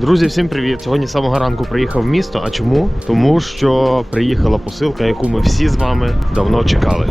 Друзі, всім привіт! Сьогодні з самого ранку приїхав в місто. А чому? Тому що приїхала посилка, яку ми всі з вами давно чекали.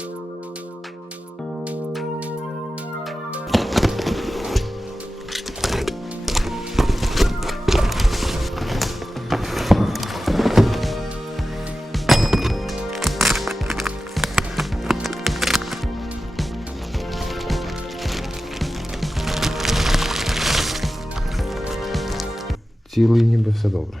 Все добре.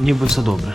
Ніби все добре.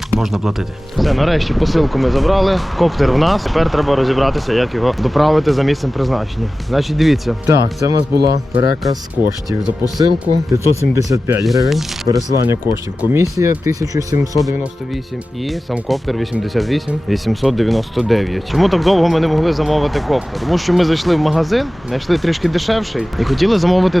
Можна платити. Все, нарешті посилку ми забрали. Коптер в нас. Тепер треба розібратися, як його доправити за місцем призначення. Значить, дивіться. Так, це в нас була переказ коштів за посилку 575 гривень. Пересилання коштів комісія 1798 і сам коптер 88 899. Чому так довго ми не могли замовити коптер? Тому що ми зайшли в магазин, знайшли трішки дешевший і хотіли замовити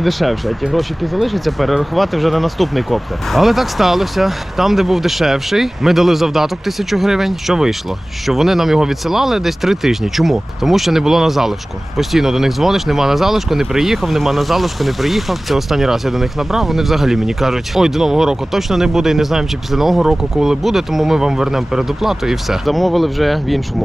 дешевше. А ті гроші, які залишаться, перерахувати вже на наступний коптер. Але так сталося. Там, де був дешевший, ми дали завдаток тисячу гривень. Що вийшло? Що вони нам його відсилали десь три тижні. Чому? Тому що не було на залишку. Постійно до них дзвониш, нема на залишку, не приїхав, нема на залишку, не приїхав. Це останній раз я до них набрав. Вони взагалі мені кажуть, ой, до нового року точно не буде, і не знаємо, чи після нового року коли буде, тому ми вам вернемо передоплату і все. Замовили вже в іншому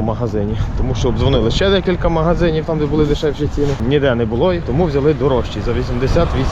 магазині, тому що обдзвонили ще декілька магазинів, там де були дешевші ціни. Ніде не було, тому взяли дорожчий за 88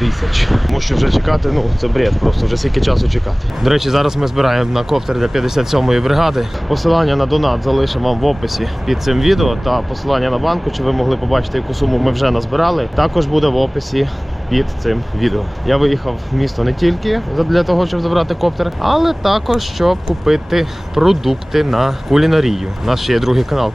тисяч. Тому вже чекати, ну це бред, просто вже скільки часу чекати. До речі, зараз ми збираємо на коптер для 57-ї бригади. Посилання на донат залишимо вам в описі під цим відео та посилання на банку, чи ви могли побачити, яку суму ми вже назбирали. Також буде в описі. Під цим відео я виїхав в місто не тільки для того, щоб забрати коптер, але також щоб купити продукти на кулінарію. У нас ще є другий канал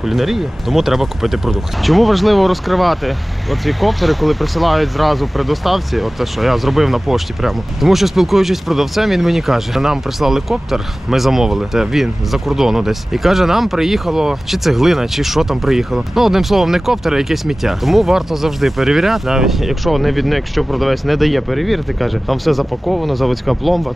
кулінарії, тому треба купити продукти. Чому важливо розкривати оці коптери, коли присилають зразу при доставці? Оте, що я зробив на пошті прямо. Тому що спілкуючись з продавцем, він мені каже: нам прислали коптер, ми замовили. Це він з-за кордону десь. І каже, нам приїхало чи цеглина, чи що там приїхало. Ну, одним словом, не коптер, а якесь сміття. Тому варто завжди перевіряти, навіть якщо не від якщо продавець не дає перевірити, каже, там все запаковано, заводська пломба.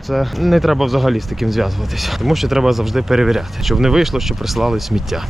Це не треба взагалі з таким зв'язуватися. Тому що треба завжди перевіряти, щоб не вийшло, що прислали сміття.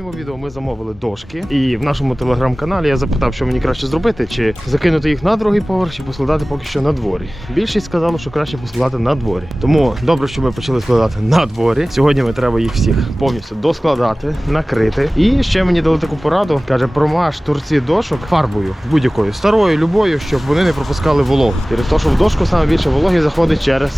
Попередньому відео ми замовили дошки, і в нашому телеграм-каналі я запитав, що мені краще зробити, чи закинути їх на другий поверх, чи поскладати поки що на дворі. Більшість сказала, що краще поскладати на дворі. Тому добре, що ми почали складати на дворі. Сьогодні ми треба їх всіх повністю доскладати, накрити. І ще мені дали таку пораду: каже, промаж торці дошок фарбою будь-якою старою, любою, щоб вони не пропускали вологу. Через те, що в дошку саме більше вологи заходить через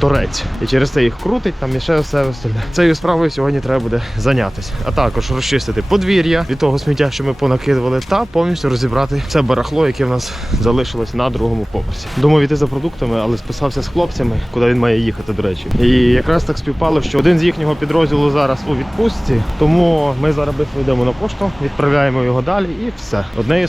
торець, і через це їх крутить там і ще все остальне. Цією справою сьогодні треба буде зайнятися. А також розчистити подвір'я від того сміття, що ми понакидували, та повністю розібрати це барахло, яке в нас залишилось на другому поверсі. Думав іти за продуктами, але списався з хлопцями, куди він має їхати, до речі. І якраз так співпало, що один з їхнього підрозділу зараз у відпустці, тому ми зараз йдемо на пошту, відправляємо його далі, і все. Однею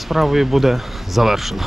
справою буде завершено.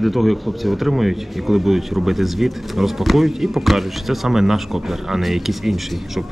Для того, як хлопці отримують, і коли будуть робити звіт, розпакують і покажуть, що це саме наш коптер, а не якийсь інший, щоб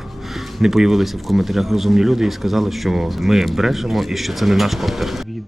не появилися в коментарях розумні люди і сказали, що ми брешемо і що це не наш коптер. Від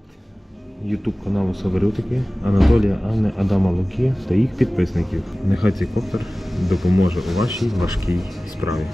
Ютуб каналу Саверютики Анатолія Анни Адама Луки та їх підписників. Нехай цей коптер допоможе у вашій важкій справі.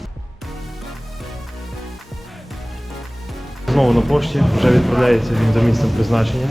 Знову на пошті вже відправляється він за місцем призначення.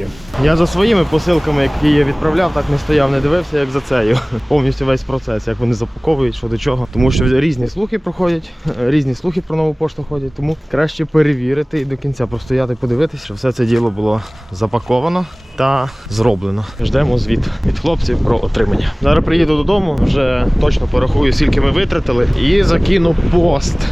Є. Я за своїми посилками, які я відправляв, так не стояв, не дивився, як за цею. Повністю весь процес, як вони запаковують, що до чого. Тому що різні слухи проходять, різні слухи про нову пошту ходять. Тому краще перевірити і до кінця простояти, подивитися, що все це діло було запаковано та зроблено. Ждемо звіт від хлопців про отримання. Зараз приїду додому, вже точно порахую, скільки ми витратили, і закину пост.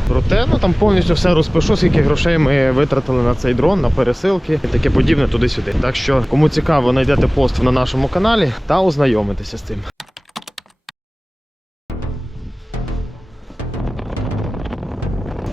Проте ну там повністю все розпишу, скільки грошей ми витратили на цей дрон, на пересилки і таке подібне туди-сюди. Так що, кому цікаво, знайдете пост на нашому каналі та ознайомитеся з цим.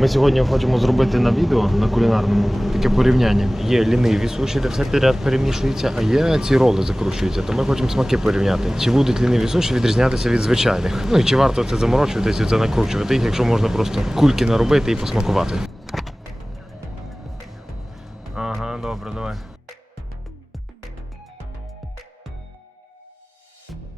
Ми сьогодні хочемо зробити на відео на кулінарному таке порівняння. Є ліниві суші, де все підряд перемішується, а є ці роли закручуються. То ми хочемо смаки порівняти. Чи будуть ліниві суші відрізнятися від звичайних? Ну і чи варто це заморочуватись і це накручувати їх, якщо можна просто кульки наробити і посмакувати. Ага, добре, давай.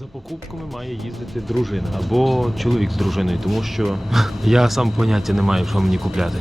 За покупками має їздити дружина або чоловік з дружиною, тому що я сам поняття не маю, що мені купляти.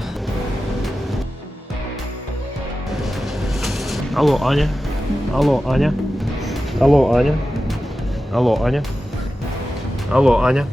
Алло, Аня. Алло, Аня. Алло, Аня. Алло, Аня. Алло, Аня.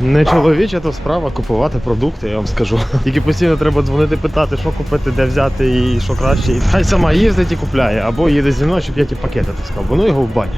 Не чоловіча то справа купувати продукти, я вам скажу. Тільки постійно треба дзвонити, питати, що купити, де взяти і що краще. І хай сама їздить і купляє, або їде зі мною, щоб я ті пакети таскав, бо ну його в баню.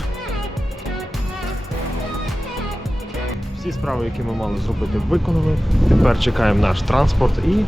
Всі справи, які ми мали зробити, виконали. Тепер чекаємо наш транспорт і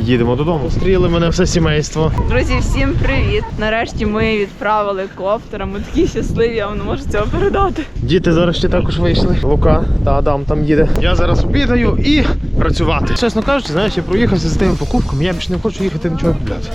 їдемо додому. Зустріли мене все сімейство. Друзі, всім привіт! Нарешті ми відправили коптера. Ми такі щасливі, я вам не можу цього передати. Діти зараз ще також вийшли. Лука та Адам там їде. Я зараз обідаю і працювати. Чесно кажучи, знаєш, я проїхався з тими покупками, я більше не хочу їхати нічого купляти.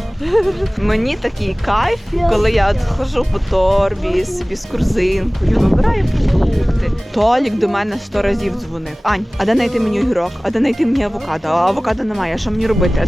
Мені такий кайф, коли я от ходжу по торбі, собі з корзинкою, вибираю продукти. Толік до мене сто разів дзвонив. Ань, а де знайти мені огірок? А де знайти мені авокадо? А авокадо немає, що мені робити?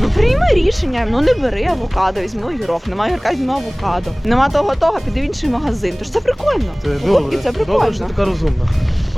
Ну прийми рішення, ну не бери авокадо, візьми огірок, немає огірка, візьми авокадо. Нема того того, піди в інший магазин. Тож це прикольно. Це Покупки це прикольно. добре, що така розумна.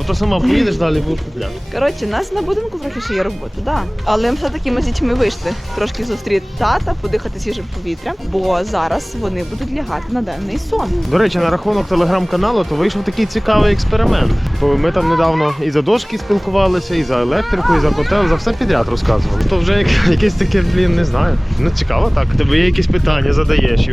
Ото сама поїдеш далі будеш купляти. Коротше, нас на будинку трохи ще є робота, да. Але все-таки ми з дітьми вийшли трошки зустріти тата, подихати свіжим повітрям, бо зараз вони будуть лягати на денний сон. До речі, на рахунок телеграм-каналу, то вийшов такий цікавий експеримент. Бо ми там недавно і за дошки спілкувалися, і за електрику, і за котел, за все підряд розказували. То вже якесь таке, блін, не знаю. Ну цікаво так. Тебе є якісь питання, задаєш, і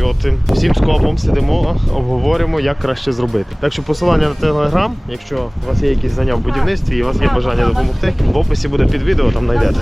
от ем, всім скопом сидимо, обговоримо, як краще зробити. Так що посилання на телеграм, якщо у вас є якісь знання в будівництві і у вас є бажання допомогти, в описі буде під відео, там знайдете.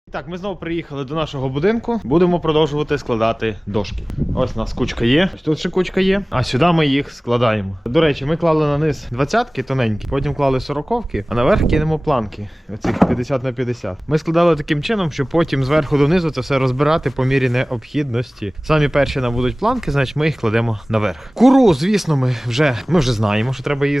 Так, ми знову приїхали до нашого будинку. Будемо продовжувати складати дошки. Ось у нас кучка є. Ось тут ще кучка є. А сюди ми їх складаємо. До речі, ми клали на низ двадцятки тоненькі, потім клали сороковки, а наверх кинемо планки. Оцих 50 на 50. Ми складали таким чином, щоб потім зверху донизу це все розбирати по мірі необхідності. Самі перші нам будуть планки, значить ми їх кладемо наверх. Куру, звісно, ми вже ми вже знаємо, що треба її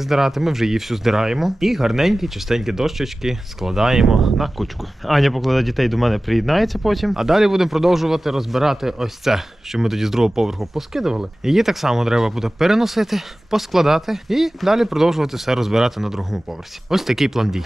здирати. Ми вже її всю здираємо. І гарненькі, чистенькі дощечки складаємо на кучку. Аня покладе дітей до мене приєднається потім. А далі будемо продовжувати розбирати ось це, що ми тоді з другого поверху поскидували. Її так само треба буде переносити, поскладати і далі продовжувати все розбирати на другому поверсі. Ось такий план дій.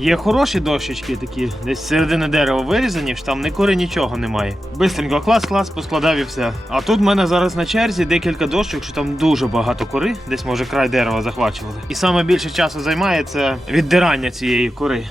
Є хороші дощечки такі, десь середини дерева вирізані, що там не кори нічого немає. Бистренько клас, клас, поскладав і все. А тут в мене зараз на черзі декілька дощок, що там дуже багато кори, десь може край дерева захвачували. І саме більше часу займає це віддирання цієї кори.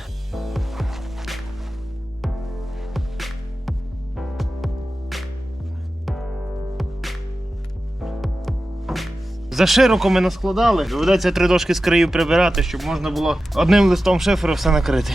За широко ми наскладали. Доведеться три дошки з країв прибирати, щоб можна було одним листом шиферу все накрити.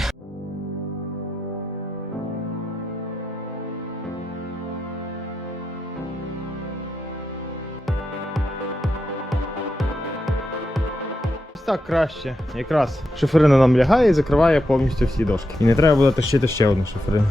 Так краще. Якраз шиферина нам лягає і закриває повністю всі дошки. І не треба буде тащити ще одну шиферину.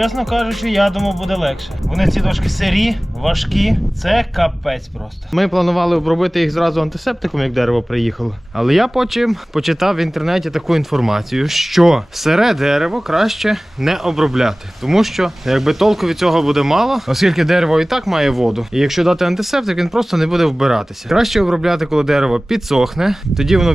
Чесно кажучи, я думав, буде легше. Вони ці дошки сирі, важкі. Це капець просто. Ми планували обробити їх зразу антисептиком, як дерево приїхало. Але я потім почитав в інтернеті таку інформацію, що сире дерево краще не обробляти, тому що якби толку від цього буде мало, оскільки дерево і так має воду. І якщо дати антисептик, він просто не буде вбиратися. Краще обробляти, коли дерево підсохне, тоді воно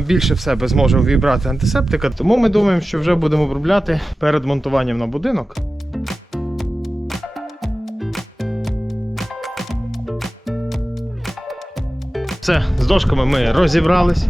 більше в себе зможе вібрати антисептика. Тому ми думаємо, що вже будемо обробляти перед монтуванням на будинок. Все, з дошками ми розібрались.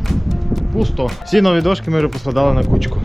Пусто. Всі нові дошки ми вже поскладали на кучку.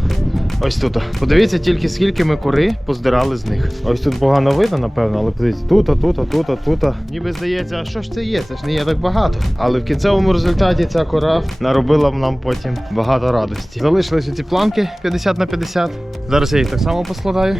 Ось тут. Подивіться тільки скільки ми кори поздирали з них. Ось тут погано видно, напевно, але подивіться, тут, тут, тут, а тут. Ніби здається, а що ж це є? Це ж не є так багато. Але в кінцевому результаті ця кора наробила нам потім багато радості. Залишились ці планки 50 на 50. Зараз я їх так само поскладаю.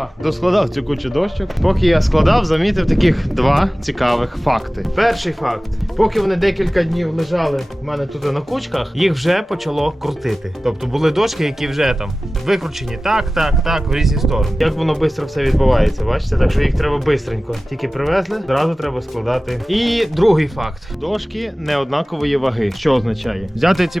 Доскладав цю кучу дощок. Поки я складав, замітив таких два цікавих факти. Перший факт: поки вони декілька днів лежали в мене тут на кучках, їх вже почало крутити. Тобто були дошки, які вже там викручені так, так, так, в різні сторони. Як воно швидко все відбувається, бачите? Так що їх треба швидко. Тільки привезли, одразу треба складати. І другий факт: дошки не однакової ваги. Що означає? Взяти ці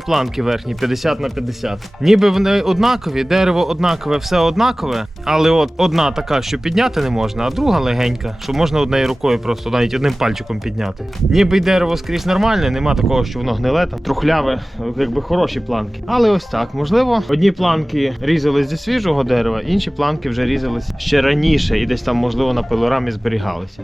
планки верхні 50 на 50. Ніби вони однакові, дерево однакове, все однакове, але от одна така, що підняти не можна, а друга легенька, що можна однією рукою просто навіть одним пальчиком підняти. Ніби й дерево скрізь нормальне, нема такого, що воно гниле, там трухляве, якби хороші планки. Але ось так, можливо, одні планки різались зі свіжого дерева, інші планки вже різались ще раніше і десь там, можливо, на пилорамі зберігалися.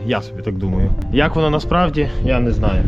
Я собі так думаю. Як воно насправді, я не знаю.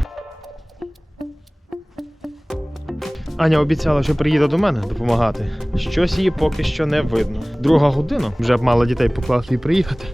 Аня обіцяла, що приїде до мене допомагати. Щось її поки що не видно. Друга година вже б мала дітей покласти і приїхати.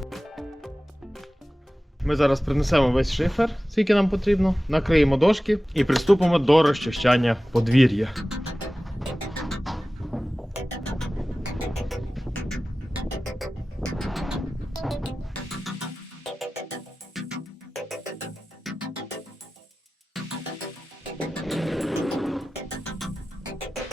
Ми зараз принесемо весь шифер, скільки нам потрібно, накриємо дошки і приступимо до розчищання подвір'я.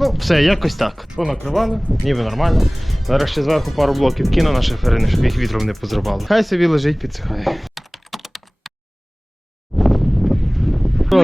Ну, все, якось так. Понакривали, ніби нормально. Зараз ще зверху пару блоків кину на шиферини, щоб їх вітром не позривало. Хай собі лежить, підсихає.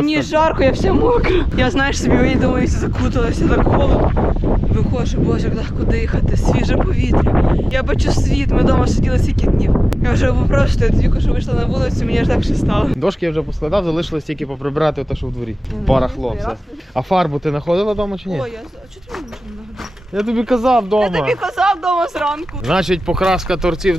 Мені жарко, я вся мокра. Я знаєш собі видумаюся, закуталася так холодно. Виходжу, боже, легко дихати, свіже повітря. Я бачу світ, ми вдома сиділи стільки днів. Я вже просто я тоді, коли вийшла на вулицю, мені аж легше стало. Дошки я вже поскладав, залишилось тільки поприбирати те, що в дворі. Пара хлопця. А фарбу ти знаходила вдома чи ні? Ой, я а чого ти мені не нагадав? Я тобі казав вдома. Я тобі казав вдома зранку. Значить, покраска торців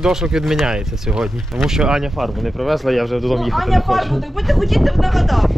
дошок відміняється сьогодні. Тому що Аня фарбу не привезла, я вже додому Ну, їхати Аня не хочу. фарбу, так будь ти хотів, б нагадав.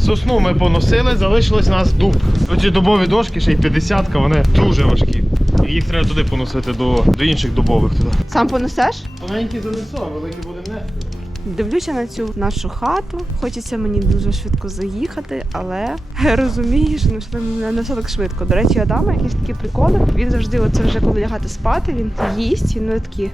Сосну ми поносили, залишилось у нас дуб. Оці дубові дошки, ще й 50 вони дуже важкі. Їх треба туди поносити до, до інших дубових туди. Сам понесеш? Маленькі занесу, а великі будемо нести. Дивлюся на цю нашу хату. Хочеться мені дуже швидко заїхати, але розумієш, ну, що не, не все так швидко. До речі, Адама якісь такі приколи. Він завжди, оце вже коли лягати спати, він їсть, і ми такі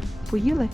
поїли.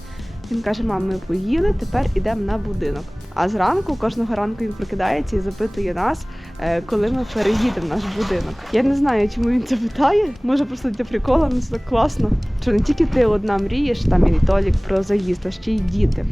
Він каже: мам, ми поїли, тепер ідемо на будинок. А зранку, кожного ранку він прокидається і запитує нас, е, коли ми переїдемо в наш будинок. Я не знаю, чому він це питає. Може просто для прикола, ну це так класно. Що не тільки ти одна мрієш, там і Толік про заїзд, а ще й діти.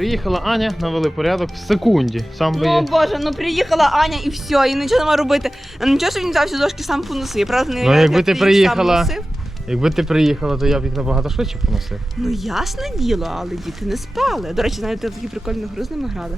Приїхала Аня, навели порядок в секунді. Сам би Ну є. боже, ну приїхала Аня і все, і нічого нема робити. А Нічого, що він взяв всі дошки сам поносив. Правда не Ну, уявляю, якби як ти їх приїхала- носив. Якби ти приїхала, то я б їх набагато швидше поносив. Ну ясне діло, але діти не спали. До речі, знаєте, такі прикольні гру з ними грали.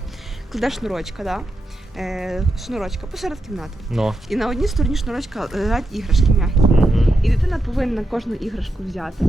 Кладеш шнурочка, да? Е, шнурочка посеред кімнати. Ну. І на одній стороні шнурочка лежать іграшки м'які. І дитина повинна кожну іграшку взяти,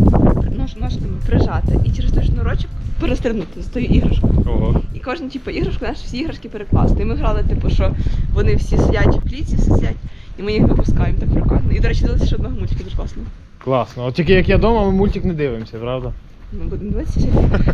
нож, ножками прижати і через той шнурочок перестрибнути з тою іграшкою. Ого. І кожну типу іграшку, знаєш, всі іграшки перекласти. І ми грали, типу, що вони всі сидять в клітці, всі сидять, і ми їх випускаємо так прикольно. І, до речі, дивилися ще одного мультика дуже класно. Класно. От тільки як я вдома, ми мультик не дивимося, правда? Ми будемо дивитися.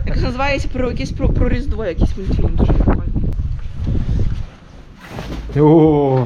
Якось називається про якийсь про, про Різдво, якийсь мультфільм дуже прикольний. О,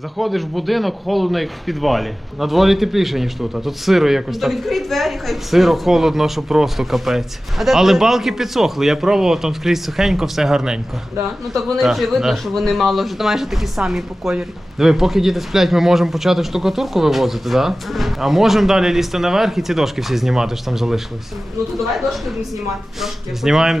Заходиш в будинок, холодно, як в підвалі. На дворі тепліше, ніж тут, а тут сиро якось так. відкрий двері, хай Сиро холодно, що просто капець. А де Але ти- балки підсохли, я пробував там скрізь сухенько, все гарненько. Да. Ну так вони Так, вже видно, да. що вони мало вже майже такі самі по кольорі. Диви, поки діти сплять, ми можемо почати штукатурку вивозити, да? А можемо далі лізти наверх і ці дошки всі знімати, що там залишились. Ну то давай дошки будемо знімати трошки. Знімаємо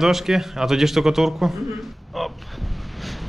дошки, а тоді штукатурку. Оп.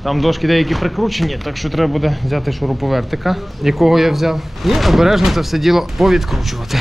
Там дошки деякі прикручені, так що треба буде взяти шуруповертика, якого я взяв. І обережно це все діло повідкручувати.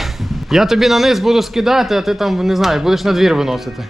Я тобі на низ буду скидати, а ти там, не знаю, будеш на двір виносити.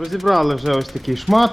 Розібрали вже ось такий шмат.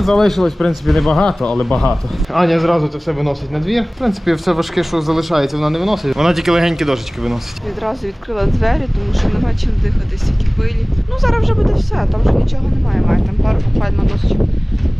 Залишилось, в принципі, небагато, але багато. Аня зразу це все виносить на двір. В принципі, все важке, що залишається, вона не виносить. Вона тільки легенькі дошечки виносить. Відразу відкрила двері, тому що нема чим дихати стільки пилі. Ну зараз вже буде все, там вже нічого немає, має там пару буквально досочок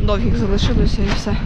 довгих залишилося і все.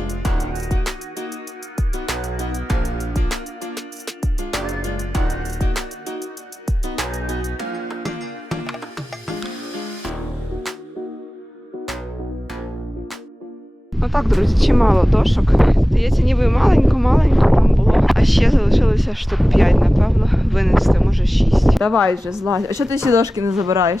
Ну так, друзі, чимало дошок. Здається, ніби маленько-маленько там було. А ще залишилося штук 5, напевно, винести, може 6. Давай вже злазь. А що ти ці дошки не забираєш?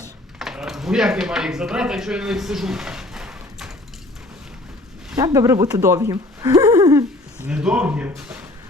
Бо як я маю їх забрати, якщо я на них сижу? Як добре бути довгим? Не довгим,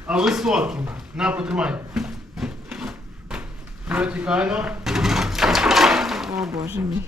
а високим. На, потримай. Вертикально. О боже мій.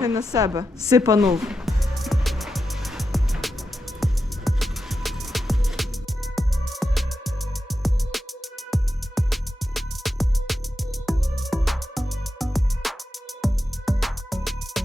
Ще й на себе. Сипанув.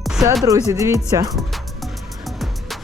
Все, друзі, дивіться.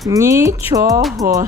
Нічого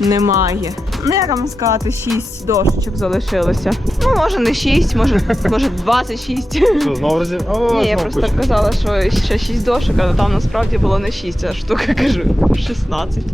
немає. Ну, як вам сказати, 6 дошечок залишилося. Ну, може не 6, може, може 26. Що, знову розібрав? Ні, я просто казала, що ще 6 дошок, але там насправді було не 6, а штука кажу 16.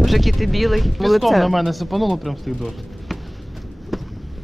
Вже кіти білий. Пістом на мене сипануло прям з тих дошок.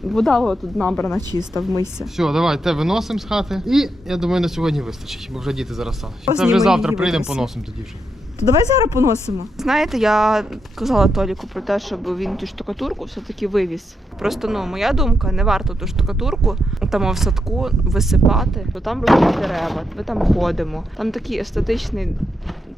Вода тут набрана чиста, вмийся. Все, давай, те виносимо з хати. І я думаю, на сьогодні вистачить, бо вже діти зараз стануть. Це Позніми вже завтра прийдемо, поносимо тоді вже. То давай зараз поносимо. Знаєте, я казала Толіку про те, щоб він ту штукатурку все-таки вивіз. Просто ну, моя думка, не варто ту штукатурку там в садку висипати, то там ростуть дерева, ми там ходимо. Там такий естетичний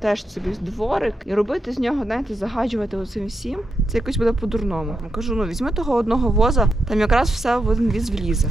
теж собі дворик, і робити з нього, знаєте, загаджувати оцим всім. Це якось буде по-дурному. Кажу, ну візьми того одного воза, там якраз все в один віз влізе.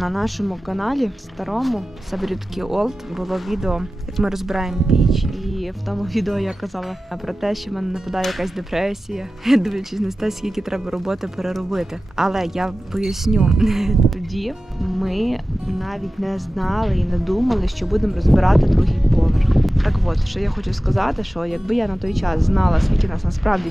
На нашому каналі старому Сабрідкі Олд було відео, як ми розбираємо піч. І в тому відео я казала про те, що мене нападає якась депресія, дивлячись на те, скільки треба роботи переробити. Але я поясню, тоді ми навіть не знали і не думали, що будемо розбирати другий поверх. Так от, що я хочу сказати, що якби я на той час знала, скільки нас насправді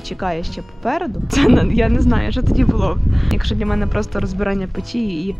чекає ще попереду, це я не знаю, що тоді було б. Якщо для мене просто розбирання печі і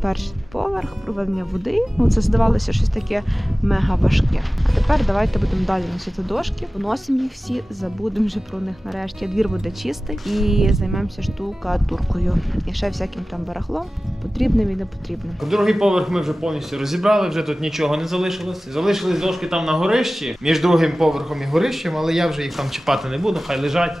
перший поверх, проведення води. Ну, це здавалося щось таке мега важке. А тепер давайте будемо далі носити дошки. Поносимо їх всі, забудемо вже про них нарешті. Двір буде чистий і займемося штукатуркою. І ще всяким там барахлом, потрібним і непотрібним. Другий поверх ми вже повністю розібрали, вже тут нічого не залишилось. Залишились дошки там на горищі, між другим поверхом і горищем, але я вже їх там чіпати не буду, хай лежать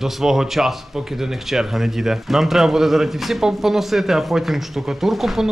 до свого часу, поки до них черга не дійде. Нам треба буде зараз всі поносити, а потім штукатурку поносити.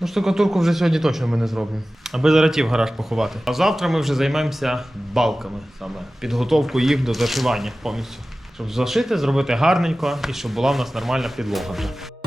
Ну, штукатурку вже сьогодні точно ми не зробимо. Аби заратів гараж поховати. А завтра ми вже займемося балками, саме підготовку їх до зашивання повністю. Щоб зашити, зробити гарненько і щоб була в нас нормальна підлога вже.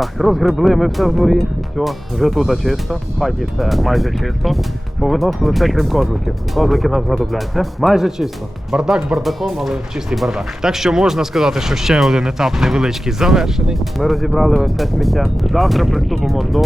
Так, розгребли ми все в дворі. Все, вже тут чисто. В хаті все майже чисто. Повиносили все крім козликів. Козлики нам знадобляться. Майже чисто. Бардак бардаком, але чистий бардак. Так що можна сказати, що ще один етап невеличкий завершений. Ми розібрали все сміття. Завтра приступимо до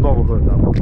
нового етапу.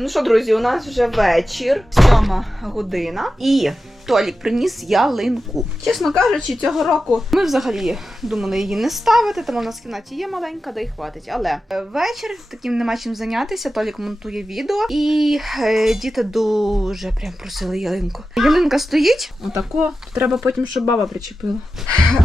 Ну що, друзі, у нас вже вечір, сьома година, і Толік приніс ялинку. Чесно кажучи, цього року ми взагалі думали її не ставити, тому в нас в кімнаті є маленька, да й хватить. Але е, вечір таким нема чим зайнятися. Толік монтує відео, і е, діти дуже прям просили ялинку. Ялинка стоїть, отако. Треба потім, щоб баба причепила.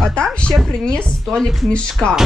А там ще приніс Толік мішка.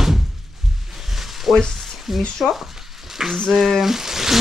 Ось мішок з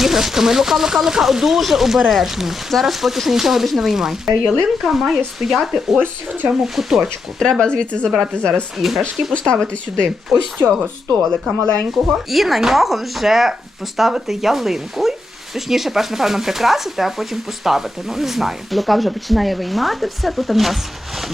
іграшками. Лука, лука, лука, дуже обережно. Зараз поки що нічого більше не виймай. Ялинка має стояти ось в цьому куточку. Треба звідси забрати зараз іграшки, поставити сюди ось цього столика маленького, і на нього вже поставити ялинку. Точніше, перш, напевно, прикрасити, а потім поставити. Ну, не знаю. Лука вже починає виймати все. Тут у нас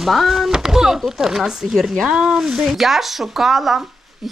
бантики, тут у нас гірлянди. Я шукала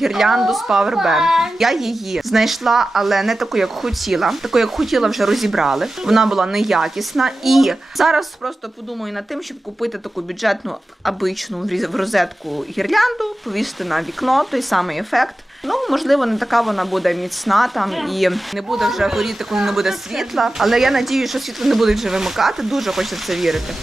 гірлянду з павербенку. Я її знайшла, але не таку, як хотіла. Таку, як хотіла, вже розібрали. Вона була неякісна. І зараз просто подумаю над тим, щоб купити таку бюджетну обичну в розетку гірлянду, повісити на вікно, той самий ефект. Ну, можливо, не така вона буде міцна там і не буде вже горіти, коли не буде світла. Але я надію, що світло не будуть вже вимикати. Дуже хочеться це вірити.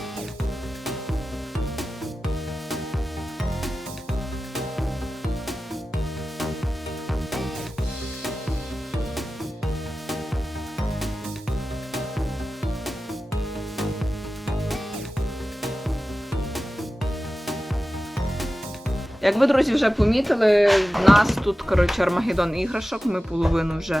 Як ви, друзі, вже помітили, в нас тут коротше армагеддон іграшок. Ми половину вже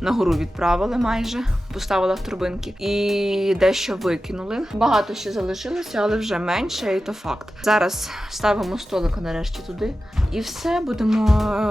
на гору відправили майже, поставила в турбинки. І дещо викинули. Багато ще залишилося, але вже менше, і то факт. Зараз ставимо столика нарешті туди. І все, будемо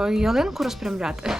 е, ялинку розпрямляти.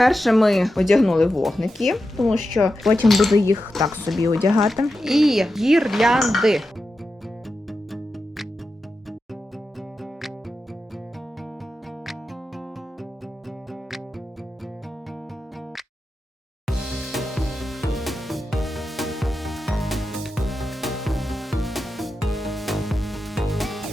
Перше ми одягнули вогники, тому що потім буду їх так собі одягати. І гірлянди.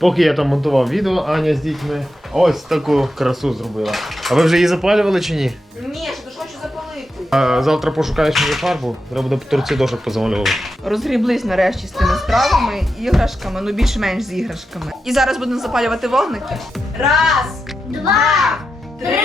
Поки я там монтував відео, Аня з дітьми ось таку красу зробила. А ви вже її запалювали чи ні? Ні, що ти хочу запалити. А завтра пошукаєш мені фарбу, треба буде торці дошок позамальовувати. Розгріблись нарешті з цими справами, іграшками, ну більш-менш з іграшками. І зараз будемо запалювати вогники. Раз, Два, три,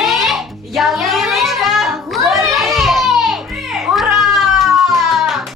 ялиночка горить!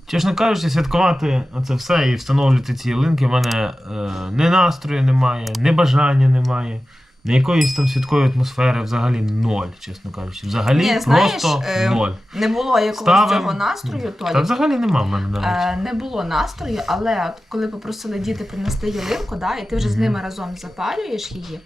Чесно кажучи, святкувати це все і встановлювати ці ялинки в мене е, не настрою немає, не бажання немає. Не якоїсь там святкої атмосфери взагалі ноль, чесно кажучи. Взагалі Ні, знаєш, просто е, ноль. Не було якогось Ставим. цього настрою, Та взагалі нема в мене навіть. Е, не було настрою, але от коли попросили діти принести ялинку, да, і ти вже з ними разом запалюєш її,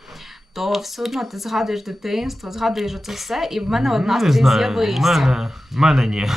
то все одно ти згадуєш дитинство, згадуєш оце все, і в мене от Ну, не настрій знаю. з'явився. В мене, в мене ні.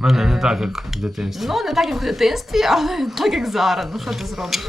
Мене не Е, так, як в дитинстві. Ну, не так, як в дитинстві, але так, як зараз. Ну що ти зробиш?